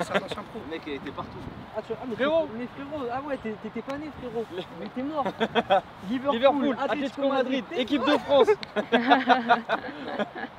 C'est un ancien pro. Le mec il était partout. Ah, tu... ah, mais Frérot. Mais frérot, ah ouais, t'étais pas né, frérot. Mais t'es mort. Liverpool, Liverpool, Atlético Madrid, équipe de France.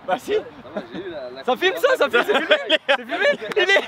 bah si, Ça filme ça, ça filme, c'est filmé. C'est filmé. Il est,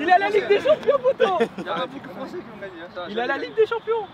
Il est à la Ligue des Champions, poteau. Il y a pas beaucoup de Français qui ont gagné. ça, Il est à la Ligue des Champions.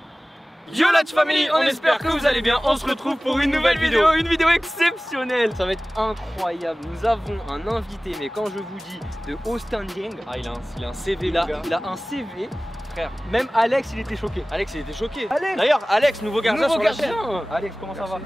Yo la family, on espère que vous allez bien. On se retrouve pour une nouvelle vidéo, une vidéo exceptionnelle. Ça va être incroyable. Nous avons un invité, mais quand je vous dis de haut standing, ah il a un, il a un CV, Il a, le gars. il a un CV. Frère. Même Alex, il était choqué. Alex il était choqué. Alex D'ailleurs, Alex, nouveau gardien Nouveau sur la gardien. chaîne. Alex, comment ça va. Ça va,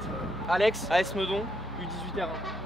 ça va. Alex, AS Meudon, U18 R1. Exactement.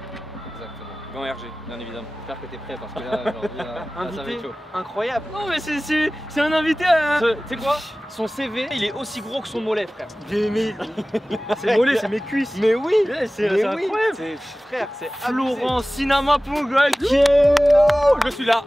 Gant RG, bien évidemment. J'espère que t'es prêt parce que là, aujourd'hui, là, ça va Invité être chaud. incroyable. Non, mais c'est- c'est c'est un invité à. Ce- Tu sais quoi Son CV, il est aussi gros que son mollet, frère. Mais, c'est mollet, c'est mes cuisses. Mais oui Ouais, C'est Mais c'est oui. incroyable. C'est frère, c'est Florent Cinema Pongol. Je suis là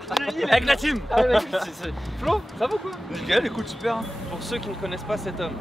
avec la team. Ah, ouais, C'est- c'est- Flo, ça va ou quoi Nickel, écoute, super. hein. Pour ceux qui ne connaissent pas cet homme,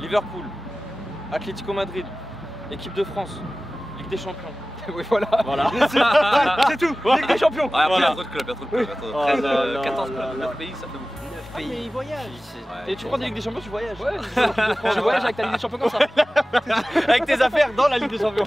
Liverpool, Atlético Madrid, équipe de France, Ligue des Champions. Oui, voilà. Voilà. C'est tout. Ligue des champions. Ouais, après, il y a trop de clubs, il y a trop de clubs. Attends, Oh 13, là euh, là 14 là clubs, là. 9 pays, ça fait beaucoup. Ah, mais il voyage. Ouais. Et tu prends des Ligues des Champions, tu voyages. Ouais, je voyage avec ta Ligue des champions comme ça. Avec tes affaires dans la Ligue des Champions.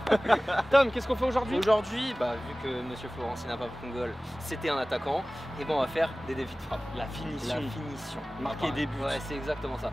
Tom, qu'est-ce qu'on fait aujourd'hui? Aujourd'hui, bah, vu que Monsieur Florent Cinema Pongol c'était un attaquant, et ben on va faire des défis de frappe. La finition. La finition. Marquer des buts. Ouais, c'est exactement ça.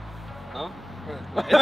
Hein? Ouais, ouais,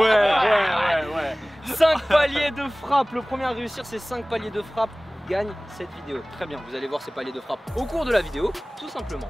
ouais, ouais. 5 paliers de frappe. Le premier à réussir ces 5 paliers de frappe gagne cette vidéo. Très bien. Vous allez voir ces paliers de frappe au cours de la vidéo, tout simplement.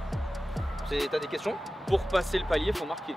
T'as des questions? Pour passer le palier, faut marquer.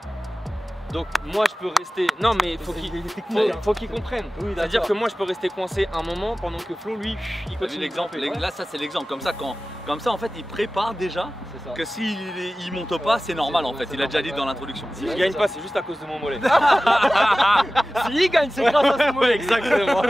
Donc moi je peux rester. Non mais faut qu'il faut, hein. faut qu'il comprenne. Oui, C'est-à-dire que moi je peux rester coincé un moment pendant que Flo lui il continue l'exemple. Là, ça, c'est l'exemple. Comme ça, quand, comme ça, en fait, il prépare déjà C'est ça. que s'il il monte pas, c'est normal, en fait. Il a déjà dit ouais. dans l'introduction. Si je gagne pas, c'est juste à cause de mon mollet. S'il gagne, c'est grâce à ce mollet. Exactement.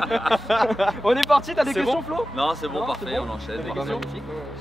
On est parti, t'as des questions Flo? Non, c'est bon, Non, parfait, on enchaîne.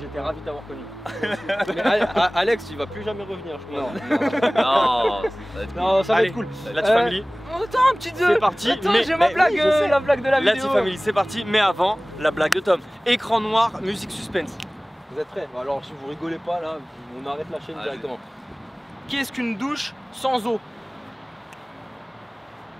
J'étais ravi de t'avoir connu. Alex, il va plus jamais revenir, je crois. Non, Non, va Allez. être cool. La Euh, family, Attends, un petit c'est parti. Attends, mais j'ai ma blague, oui, je euh, sais. la blague de la La vidéo. Family, c'est parti. Mais avant, la blague de Tom. Écran noir, musique suspense. Vous êtes prêts? Bon, Alors, si vous rigolez pas là, on arrête la chaîne Allez. directement. Qu'est-ce qu'une douche sans eau?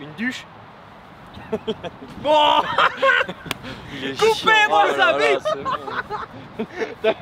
Une douche Bon Coupez-moi chiant. sa Oh bon.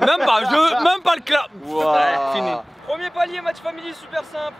Même pas, je, même pas le clap. Ouais, fini. Premier palier, match family, super simple.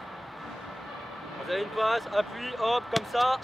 Vous avez une passe, appui, hop, comme ça.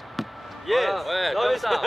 Yes. Ouais, Non, comme mais ça.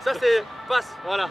Ça c'est passe. Voilà.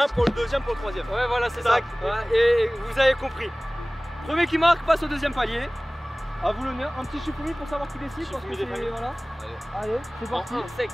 Un pour le deuxième, pour le troisième. Ouais, voilà, c'est ça. Ouais, et vous avez compris. Premier qui marque passe au deuxième palier. À vous l'honneur. Un petit chiffre pour savoir qui décide. Parce que voilà. Allez. Allez, c'est parti. sec.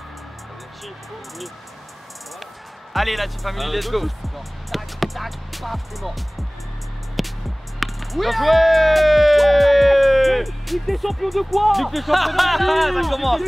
Allez, la team family, Un, let's go. Tac, tac, paf, c'est mort. Bien joué Ligue des champions de quoi Ligue des champions de qui Ça commence.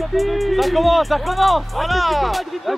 Ça commence, ça commence. Voilà Mais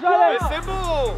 c'est beau.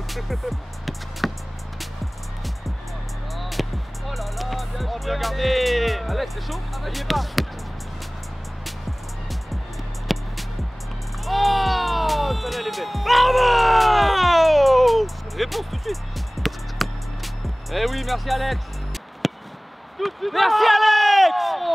Oh là là, bien Oh, bien gardé Alex, c'est chaud Il y est pas. Oh Celle-là, elle est belle. Bravo Réponse tout de suite. Eh oui, merci Alex Merci Alex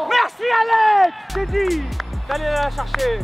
Merci Alex C'est dit Allez la chercher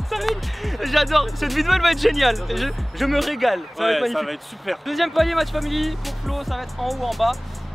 Ça va être- J'adore, cette vidéo elle va être géniale. Je, je me régale. Ça va être magnifique. être super. Deuxième palier match family pour Flo, ça va être en haut en bas.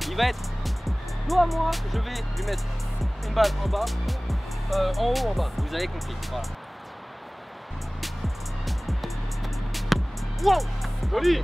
Il va être dos à moi, je vais lui mettre une balle en bas, euh, en haut en bas. Vous avez compris. Voilà. Wow Joli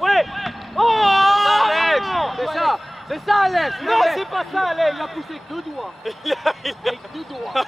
Ouais Oh Alex. C'est ça. C'est ça Alex. Non, c'est pas ça, Alex. Il a poussé avec deux doigts. Avec deux doigts.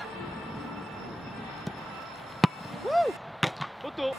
Photo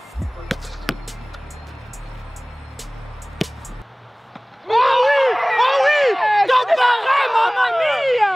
Oh oui Oh oui. Comparé, mamma mia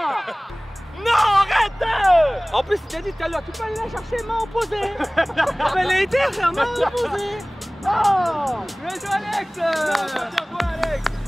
Non, arrête. En plus, il t'a dit tout à l'heure, tu peux aller la chercher main opposée. Elle a été, frère, main opposée Oh Bien joué Alex.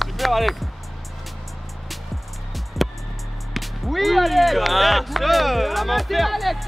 Super Alex. Oui, Alex. Ah, la main Alex,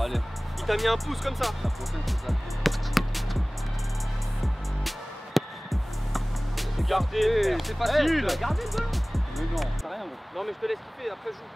allez. Il t'a mis un pouce comme ça. La prochaine c'est ça. Gardez, c'est eh, facile. Gardez le ballon Mais non, t'as rien gros. Non mais je te laisse kiffer, après je joue.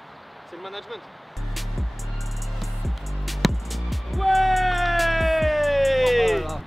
C'est le management. Ouais.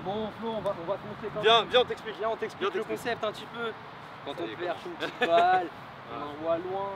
Bon, Flo, on va, on va commencer quand Viens, viens, on t'explique. Viens, on t'explique le concept un petit peu. Quand on perche une petite balle, on envoie loin.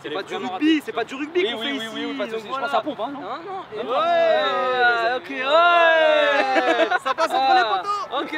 C'est pas est du rugby, c'est pas du rugby qu'on oui, fait oui, ici. oui, oui, pas de soucis. Je voilà. pense à pompe, hein, non Non, non. Et Ouais. Ouais, ok, ouais Ça passe entre les Ah, poteaux. Ok,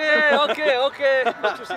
ok, ok. Pas de soucis.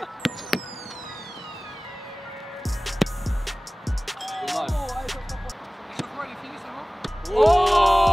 Fini, c'est bon Oh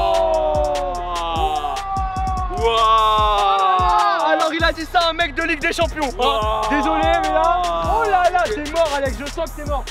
ça un mec de Ligue des Champions. hein. Désolé mais là, oh là là, t'es mort Alex, je sens que t'es mort.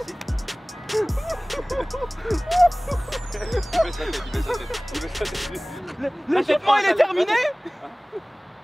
Merci. Il baisse la tête, il baisse la tête. Il baisse la tête. L'échauffement, il est terminé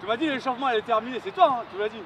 Tu m'as dit l'échauffement elle est terminée, c'est toi, hein, tu m'as dit.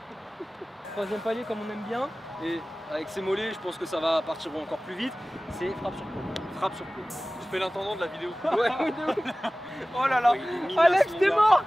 Troisième palier, comme on aime bien. Et avec ces mollets, je pense que ça va partir encore plus vite. C'est frappe sur coup. Frappe sur coup. Je fais l'intendant de la vidéo. Ouais, Oh là là. Alex, t'es mort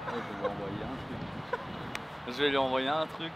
Je vais lui envoyer un truc.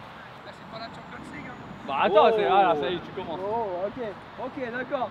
C'est pas la Champions League. hein. Bah attends, Oh. c'est- ah, ça y est, tu commences. Oh, ok. Ok, d'accord.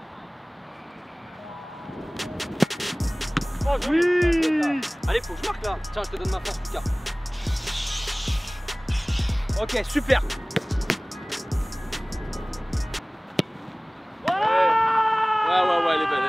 Oui Allez, faut que je marque là. Tiens, je te donne ma force, Lucas. Ok, super.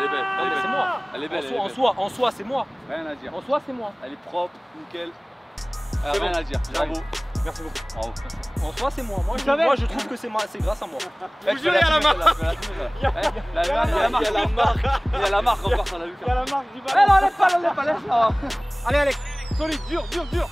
Est belle, elle est belle. Elle est mais belle. c'est moi. Elle est En belle, elle soi, est en soi, en soi, c'est moi. Rien à dire. En soi, c'est moi. Elle est propre, nickel. Ah, rien bon. à dire. Bravo. Merci beaucoup. Bravo. En soi, c'est moi. Moi, je, moi, je trouve que c'est grâce à moi. Vous jurez à la. Il y a marque. Il y a la marque. Il y a la marque encore sur la Lucas. la marque du ballon. Non, laisse pas, laisse pas, laisse pas. Allez Alex, solide, dur, dur, dur.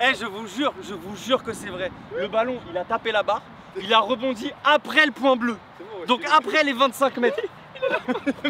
Eh, je vous jure, je vous jure que c'est vrai. Le ballon, il a tapé la barre, il a rebondi après le point bleu. Donc après les 25 mètres.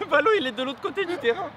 le ballon, il est de l'autre côté du terrain.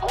Oh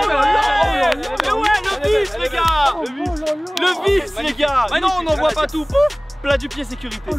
est belle. Mais ouais, le vice, les gars. Le vice, le vice, les gars. Non, on n'envoie pas tout. Pouf, Plat du pied sécurité.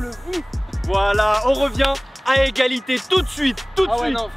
Voilà, on revient à égalité tout de suite, tout de Ah ouais, suite. non,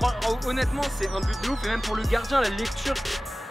honnêtement, c'est un but de ouf. Et même pour le gardien, la lecture,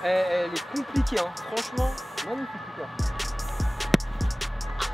elle, elle est compliquée. Hein. Franchement, magnifique.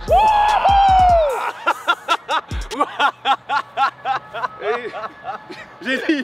J'ai dit.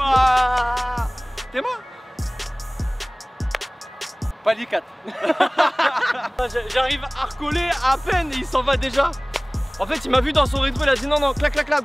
Waouh. T'es mort? Pas les 4. J'arrive à recoller à peine et il s'en va déjà. En fait, il m'a vu dans son rétro, il a dit non, non, clac, clac, clac.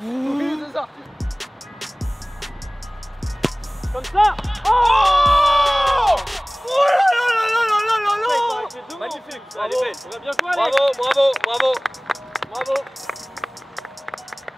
Comme ça. Oh, oh Oh là là là là là là là Magnifique, bravo. Elle Bravo, bravo, bravo. Bravo.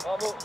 Bravo.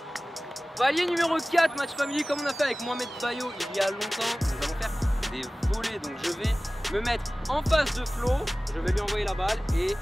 Valier numéro 4, match familier comme on a fait avec Mohamed Bayo il y a longtemps. Nous allons faire des volets, donc je vais me mettre en face de Flo. Je vais lui envoyer la balle et,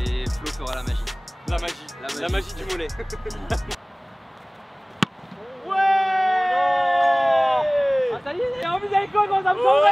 et Flo fera la magie. La magie, La magie. la magie du mollet. Ouais Ah, ça y est, j'ai envie d'aller quoi quand ça me semblait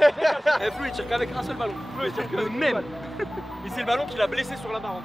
Eh, Flo, il tire qu'avec un seul ballon. Flo, il tire que même. Et c'est le ballon qui l'a blessé sur la barre.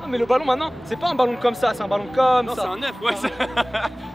Non, mais le ballon maintenant, c'est pas un ballon comme ça, c'est un ballon comme Non, ça. c'est un 9. Ouais,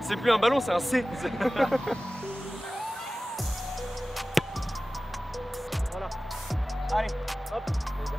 C'est plus un ballon, c'est un C.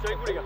suis avec vous, les gars.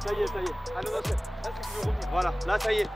Ça y est, ça y est. Ah non, c'est- là, c'est revenir. Voilà, là, ça y est.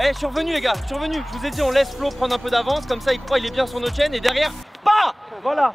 Eh, je suis revenu, les gars, je suis revenu. Je vous ai dit, on laisse Flo prendre un peu d'avance, comme ça il croit il est bien sur notre chaîne et derrière, pas Voilà.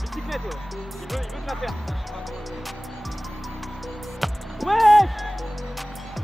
Bicyclette, ouais. Il veut, il veut te la faire. Ouais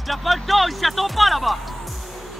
Il a pas le temps, il s'y attend pas là-bas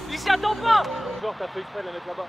Il s'y attend pas Genre, t'as fait exprès de la mettre là-bas.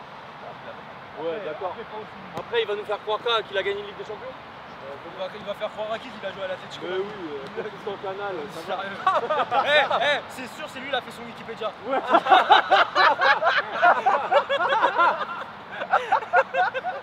Ouais, d'accord. Après, il va nous faire croire Qu'il a gagné une Ligue des Champions Il va faire croire à qui qu'il a joué à la tête Mais oui, euh, son canal. ça va. Eh, eh, c'est sûr, c'est lui, il a fait son Wikipédia.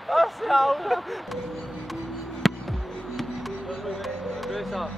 Ah, c'est un ça.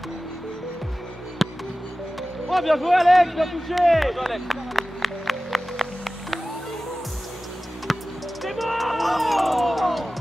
Oh, bien joué, Alex, bien touché Bien joué, Alex. C'est bon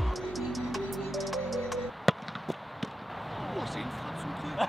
Il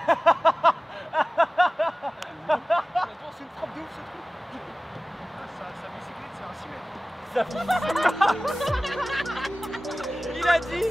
a dit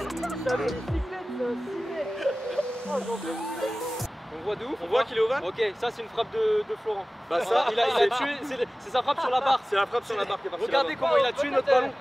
On voit de ouf On voit qu'il est au vent Ok, ça c'est une frappe de, de Florent. Bah ça, il a, il a tué, c'est c'est sa frappe sur la barre. c'est la frappe sur la barre qui est partie Regardez comment il a tué notre ballon.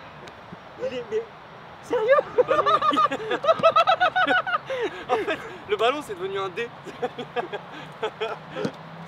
Il est... mais... en fait, ballon c'est devenu un D.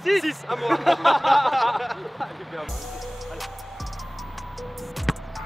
6 6 à moi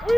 Oui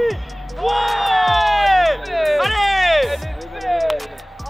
Ouais Allez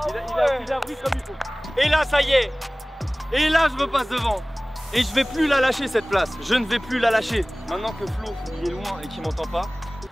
Il a, il a- il a pris comme il faut. Et là, ça y est. Et là, je me passe devant. Et je vais plus la lâcher cette place. Je ne vais plus la lâcher. Maintenant que Flo, il est loin et qu'il m'entend pas,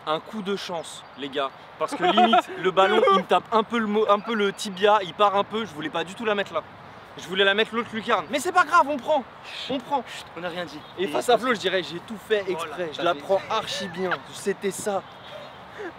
un coup de chance, les gars. Parce que limite, le ballon, il me tape un peu le, mo- un peu le tibia, il part un peu. Je voulais pas du tout la mettre là. Je voulais la mettre l'autre lucarne. Mais c'est pas grave, on prend. On prend. On n'a rien dit. Et face à Flo, je dirais, j'ai tout fait exprès. Je la prends archi bien. C'était ça.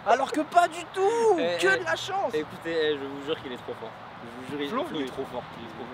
Alors que pas du tout. Eh, Que eh. de la chance. Écoutez, eh, je vous jure qu'il est trop fort. Je vous jure, il, Flo, Flo, il est trop fort. Il est trop.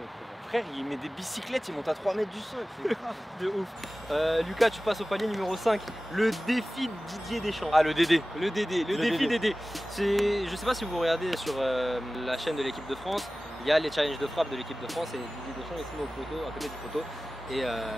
Frère, il met des bicyclettes, il monte à 3 mètres du sol. C'est grave. De ouf. Euh, Lucas, tu passes au palier numéro 5. Le défi de Didier Deschamps. Ah, le DD. Le DD, le, Le défi DD. C'est, je sais pas si vous regardez sur euh, la chaîne de l'équipe de France, il y a les challenges de frappe de l'équipe de France et Didier Deschamps il se met au poteau, à côté du poteau et, euh,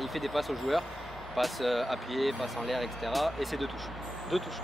et il fait des passes aux joueurs, passe à pied, passe en l'air, etc. Et c'est deux touches, deux touches.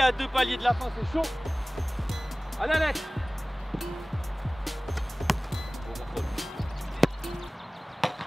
À deux paliers de la fin, c'est chaud. Allez, Alex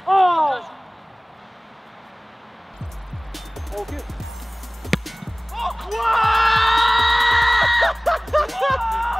Oh Ok.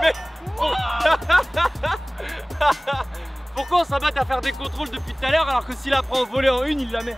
Mais Pourquoi on s'abatte à faire des contrôles depuis tout à l'heure alors que s'il la prend au volet en une, il la met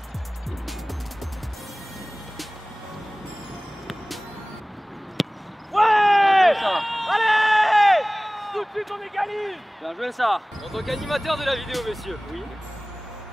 Bien joué ça En tant qu'animateur de la vidéo, messieurs, oui,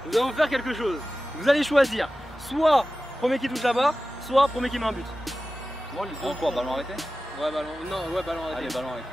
nous allons faire quelque chose. Vous allez choisir soit premier qui touche la barre, soit premier qui met un but. Moi, les deux, quoi, ballon arrêté Ouais, ballon, non, ouais, ballon arrêté. Allez, ballon arrêté.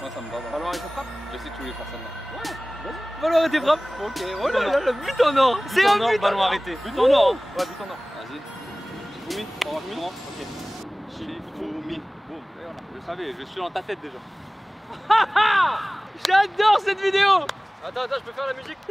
Moi, ça me va. Ballon arrêté frappe. Je sais que tu voulais faire celle-là. Ballon arrêté frappe. Ok, oh là là, le but en or. C'est un but. ballon arrêté. But en or Ouais, but en or. Vas-y. Va comment Ok. Shifumi. Boum. Et voilà. Je savais, je suis dans ta tête déjà. J'adore cette vidéo. Attends, attends, je peux faire la musique.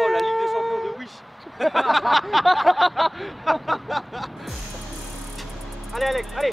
Oh, la Ligue des Champions de Wish Allez Alex, allez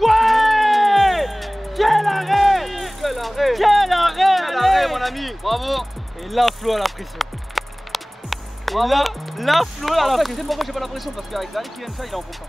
Ouais Quel arrêt Quel arrêt Quel arrêt Quel arrêt mon ami Bravo Et là, Flo a la pression. Et Bravo. là, là, Flo a En la fait, tu sais pourquoi j'ai pas la pression Parce qu'avec Dali qui vient de faire, il est en confiance.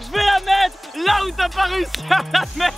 Je vais la mettre là où t'as pas réussi à la mettre.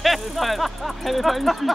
Elle est magnifique.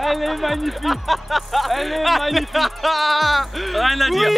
Elle est magnifique. Elle est magnifique. Rien à dire.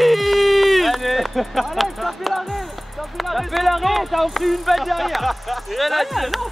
Allez. Alex, t'as fait l'arrêt. T'as fait l'arrêt. T'as pris une balle derrière Rien à dire Non,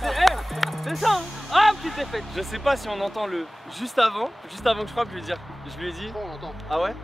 c'est ça hein. Ah, petite défaite Je sais pas si on entend le juste avant, juste avant que je frappe, je lui ai dit, je lui ai dit, on entend. ah ouais?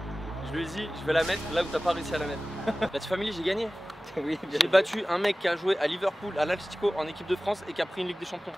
Je lui ai dit, je vais la mettre là où t'as pas réussi à la mettre. La Family, j'ai gagné. Oui, bien J'ai battu un mec qui a joué à Liverpool, à l'Atlético en équipe de France et qui a pris une Ligue des Champions.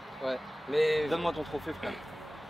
Mais. Donne-moi ton trophée, frère.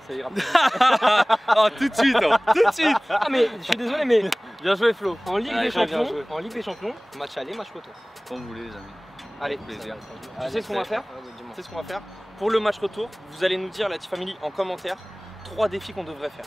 Ça ira oh, tout de suite, oh, tout de suite Ah, mais je suis désolé, mais Bien joué, Flo. en Ligue Ouais, des Champions, en Ligue des Champions, match aller, match retour. Comme vous voulez, les amis. Allez, plaisir. Tu sais ce qu'on va faire. Tu sais ce qu'on va faire Pour le match retour, vous allez nous dire, la Team Family, en commentaire, trois défis qu'on devrait faire.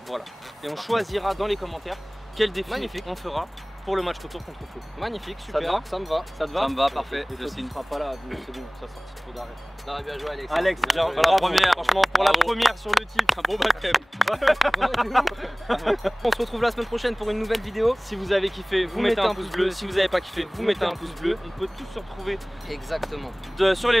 Voilà. Et on choisira dans les commentaires quel défi Magnifique. on fera pour le match retour contre Flo. Magnifique, Ça super, te va ça me va. Ça te va Ça me va, parfait. Et Je toi, tu signe. seras pas là, c'est bon, ça sorti trop d'arrêt. Non, bien joué Alex. Alex, bien, Pour la bravo, première. Franchement, pour la première sur le titre. Un bon baptême. On se retrouve la semaine prochaine pour une nouvelle vidéo. Si vous avez kiffé, vous, mettez un pouce bleu. Si vous n'avez pas kiffé, vous mettez un pouce bleu. On peut tous se retrouver Exactement. de- sur les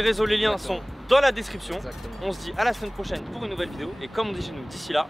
réseaux. Les liens Exactement. sont dans la description. Exactement. On se dit à la semaine prochaine pour une nouvelle vidéo. Et comme on dit chez nous, d'ici là,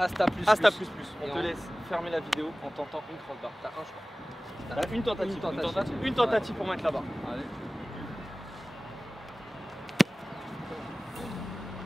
Hasta plus. plus. plus. On te on- laisse fermer la vidéo en tentant une crossbar. T'as un, je crois. Bah, une tentative, Une une tentative. tentative, une tentative pour mettre là-bas. Allez.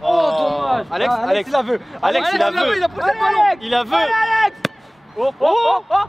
Oh, dommage. Alex, Ah, Alex, il la veut. Alex, il la veut. Il a poussé le ballon. Il la veut. Oh, oh, oh, oh,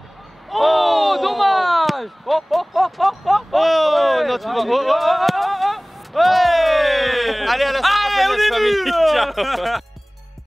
Oh, dommage. Oh, oh, oh, oh, oh, oh. Oh, non, tu vas. Oh, oh, oh, oh, oh, oh. Allez, à la la famille. Ciao.